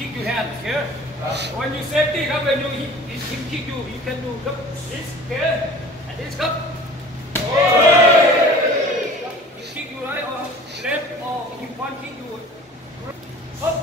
kick your hand, okay? When you safety, come when you hit, hit him kick you, you can do come this, okay? And this come. He kick you right or left or he one kick you. Up.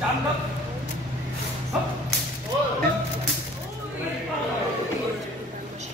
Jump up. Up.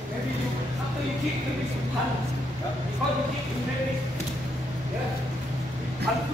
Maybe you after you kick, maybe you punch. Because you kick, you it. Yeah. Punch.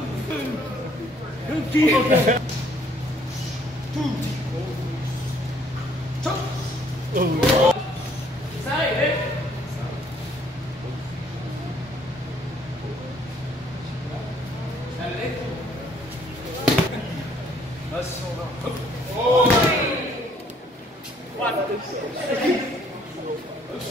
Sai.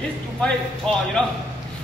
If you fight tall, you know,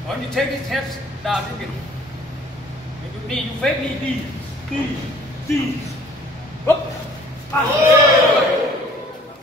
when you take his hips down, you can. When you knee, you fake knee, knee, knee, knee. Up. Ah.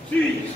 Knee.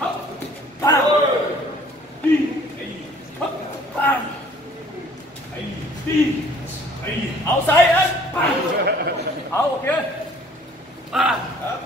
Up. Down. Knee. Up. Down. Knee. Outside and out, okay? Ah.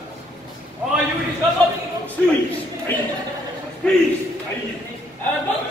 Oh, you is got up. Squeeze. Squeeze. And up.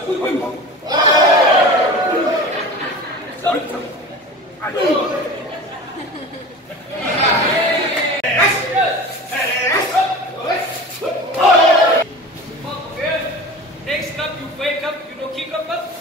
Okay. Next up, you wake up, you don't kick up, up.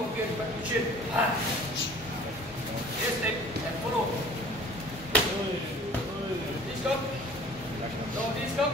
Okay, back to chin. Ah. Yes, step and follow. This come. No, this come.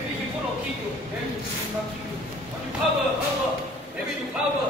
Maybe you follow, kick you. Then you not kick you. But you power, power. Maybe you power.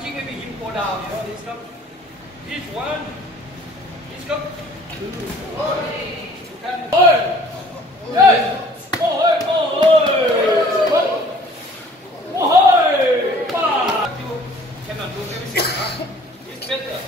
One kick, maybe him go down. You know, this come. This one. This come. You can. Oi! Yes! Oi, oi! Oi! Pa! You cannot do everything. Huh? It's better.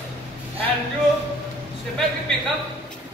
And you step back, you pick up,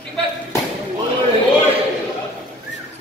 kick back.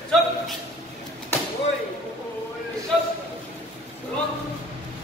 Jump. Jump. Long.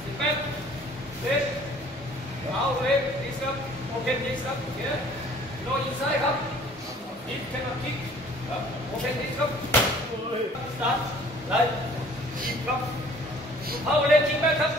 Step back. Left. Out, left. This up. Open this up. Yeah. No inside up. It cannot kick. Up. Open this up. Start. Right. Keep up. Power leg kick back up.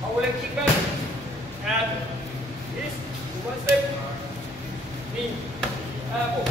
Power leg kick back. And this. One step. Knee. Elbow.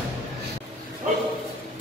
Up.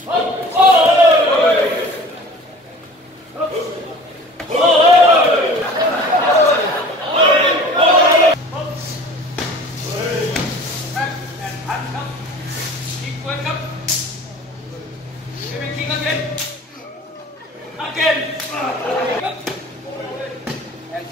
Up. Oh! Back and hand up. Maybe kick again. Again. And.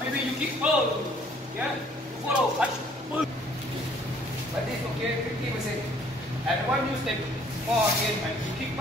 Maybe you kick full. Yeah. Follow. Like this, okay? 50%. And one you step more again and you kick.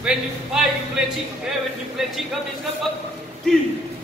When you fight, you play chick, okay? When you play chick up, it's up, up.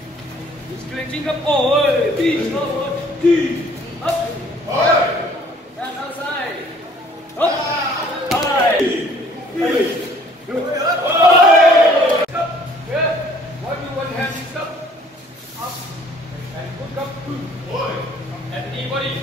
Clenching up. Oh. T. Slow. T. Up. And outside. Up. High. T. Up. Yeah. One you one hand is up. Up. And hook up. And knee body.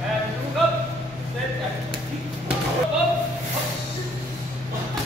And hook up. Set and kick. Up. Up.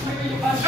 Maybe you punch.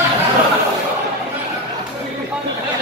Maybe you punch. You punch.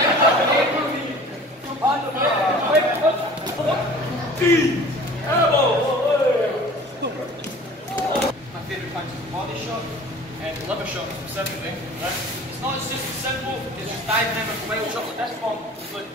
Wait. Up. Up. Knee. Elbow. Punch body shot and shot specifically. Right? It's not just simple, it's just with a shot this. Look,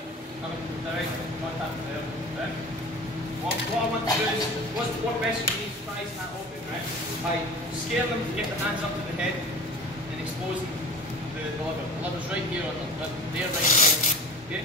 direct contact there. Right? What, what I want to do is, what's the one best for these thighs not open, right? By scaling them to get the hands up to the head and exposing the, the liver. The right here on the, there right here. Okay?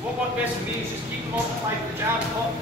So what best for me is just keep them occupied with the jab, top,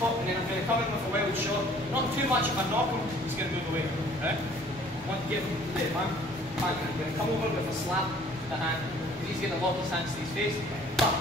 top, and then I'm going to come in with a wild shot. Not too much, if I knock he's going to move away. Right? To give him the man, bang, I'm going to come over with a slap the hand. He's going to lock his hands to his face. Bang.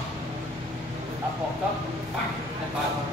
That popped up. Bang. And back.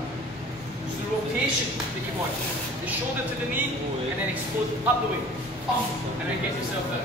It's the rotation that you want. The shoulder to the knee, oh, and then explode up the way. Up, and then get yourself out.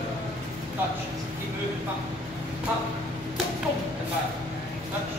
Touch. Keep moving back. Up. Boom, and back. Touch.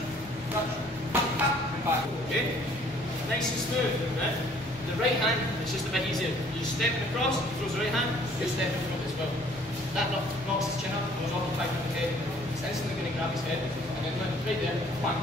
Touch. Up, up, and back. Okay? Nice and smooth. Right? The right hand is just a bit easier. You're stepping across, throws the right hand, you're stepping from as well. That knock, knocks his chin up, goes all the time with the head. It's instantly going to grab his head, and then right there, bang,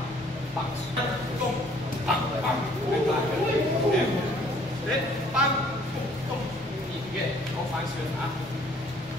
bounce. Boom, bang, bang, and back. Then, bang, boom, boom. You can get all fancy with that.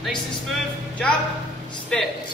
Nice and smooth, jab, step.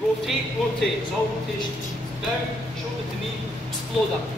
Rotate, rotate, it's all rotations. Down, shoulder to knee, explode up.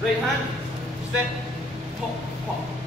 Right hand, step, pop, pop.